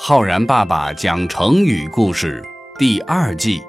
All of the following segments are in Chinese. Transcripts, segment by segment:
浩然爸爸讲成语故事第二季，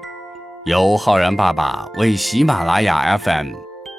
由浩然爸爸为喜马拉雅 FM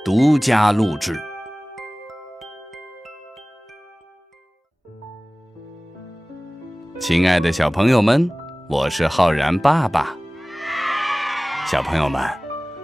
独家录制。亲爱的小朋友们，我是浩然爸爸。小朋友们，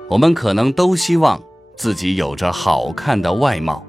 我们可能都希望自己有着好看的外貌，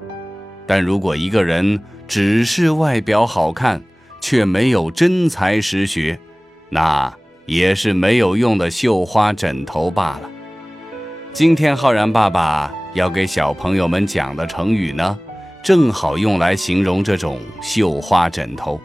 但如果一个人只是外表好看，却没有真才实学，那也是没有用的绣花枕头罢了。今天浩然爸爸要给小朋友们讲的成语呢，正好用来形容这种绣花枕头，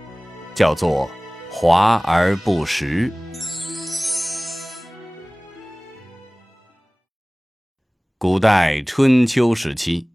叫做“华而不实”。古代春秋时期，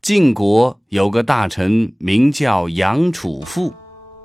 晋国有个大臣名叫杨楚富。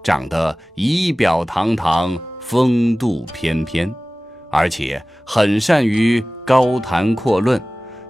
长得仪表堂堂、风度翩翩，而且很善于高谈阔论，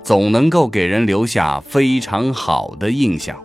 总能够给人留下非常好的印象。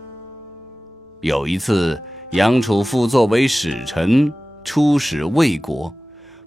有一次，杨楚富作为使臣出使魏国，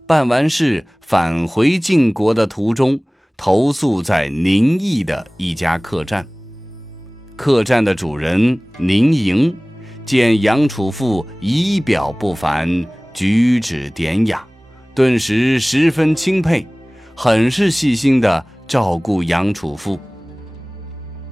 办完事返回晋国的途中，投宿在宁邑的一家客栈。客栈的主人宁莹。见杨楚富仪表不凡，举止典雅，顿时十分钦佩，很是细心的照顾杨楚富。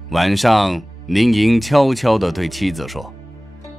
晚上，宁莹悄悄地对妻子说：“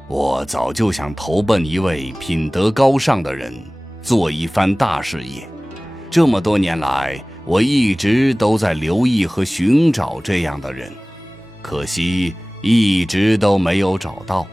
我早就想投奔一位品德高尚的人，做一番大事业。这么多年来，我一直都在留意和寻找这样的人，可惜一直都没有找到。”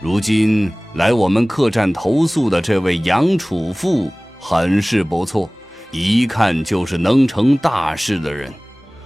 如今来我们客栈投宿的这位杨楚富很是不错，一看就是能成大事的人，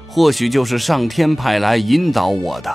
或许就是上天派来引导我的。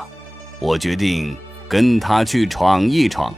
我决定跟他去闯一闯。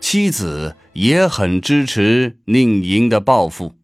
妻子也很支持宁莹的抱负。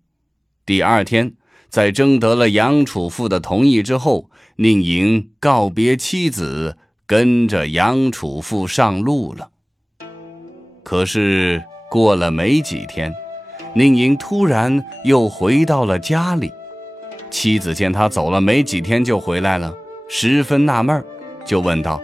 第二天，在征得了杨楚富的同意之后，宁莹告别妻子。跟着杨楚富上路了。可是过了没几天，宁莹突然又回到了家里。妻子见他走了没几天就回来了，十分纳闷就问道：“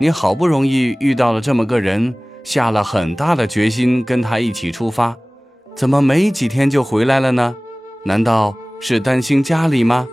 你好不容易遇到了这么个人，下了很大的决心跟他一起出发，怎么没几天就回来了呢？难道是担心家里吗？”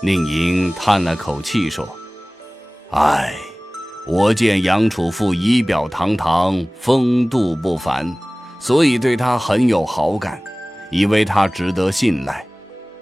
宁莹叹了口气说。唉，我见杨楚富仪表堂堂，风度不凡，所以对他很有好感，以为他值得信赖。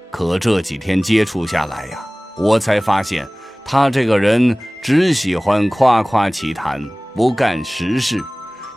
可这几天接触下来呀，我才发现他这个人只喜欢夸夸其谈，不干实事，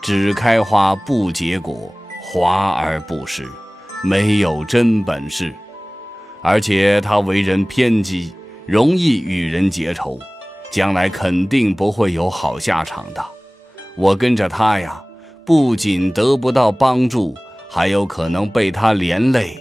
只开花不结果，华而不实，没有真本事。而且他为人偏激，容易与人结仇。将来肯定不会有好下场的。我跟着他呀，不仅得不到帮助，还有可能被他连累，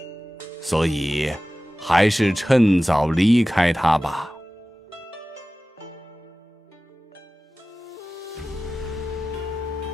所以还是趁早离开他吧。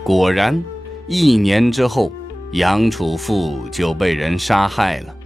果然，一年之后，杨楚富就被人杀害了。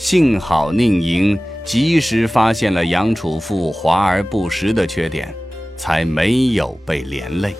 幸好宁莹及时发现了杨楚富华而不实的缺点，才没有被连累。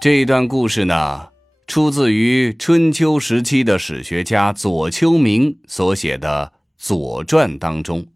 这段故事呢，出自于春秋时期的史学家左丘明所写的《左传》当中，《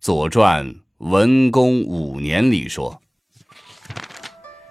左传》文公五年里说：“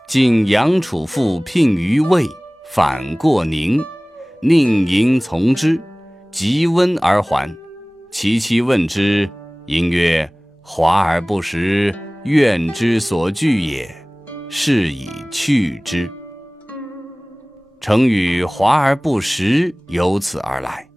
晋杨楚富聘于魏，反过宁。”宁莹从之，即温而还。其妻问之，因曰：“华而不实，怨之所惧也。是以去之。”成语“华而不实”由此而来。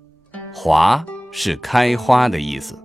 华是开花的意思，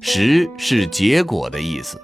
实是结果的意思。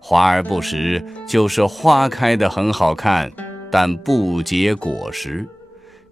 华而不实就是花开得很好看，但不结果实。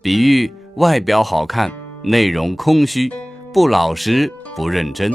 比喻。外表好看，内容空虚，不老实，不认真，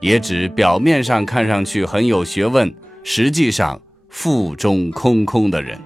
也指表面上看上去很有学问，实际上腹中空空的人。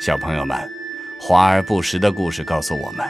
小朋友们，华而不实的故事告诉我们，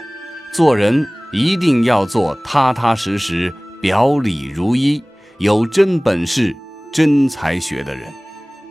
做人一定要做踏踏实实、表里如一、有真本事、真才学的人，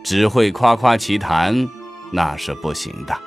只会夸夸其谈，那是不行的。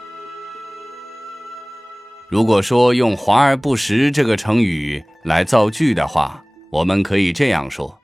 如果说用“华而不实”这个成语来造句的话，我们可以这样说：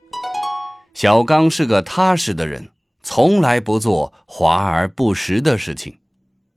小刚是个踏实的人，从来不做华而不实的事情。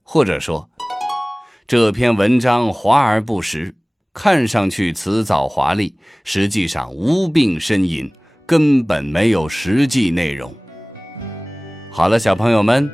或者说，这篇文章华而不实，看上去辞藻华丽，实际上无病呻吟，根本没有实际内容。好了，小朋友们，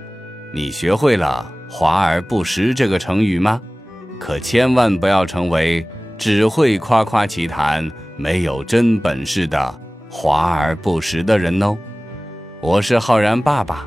你学会了“华而不实”这个成语吗？可千万不要成为只会夸夸其谈、没有真本事的华而不实的人哦。我是浩然爸爸，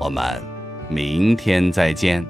我们明天再见。